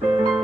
拜。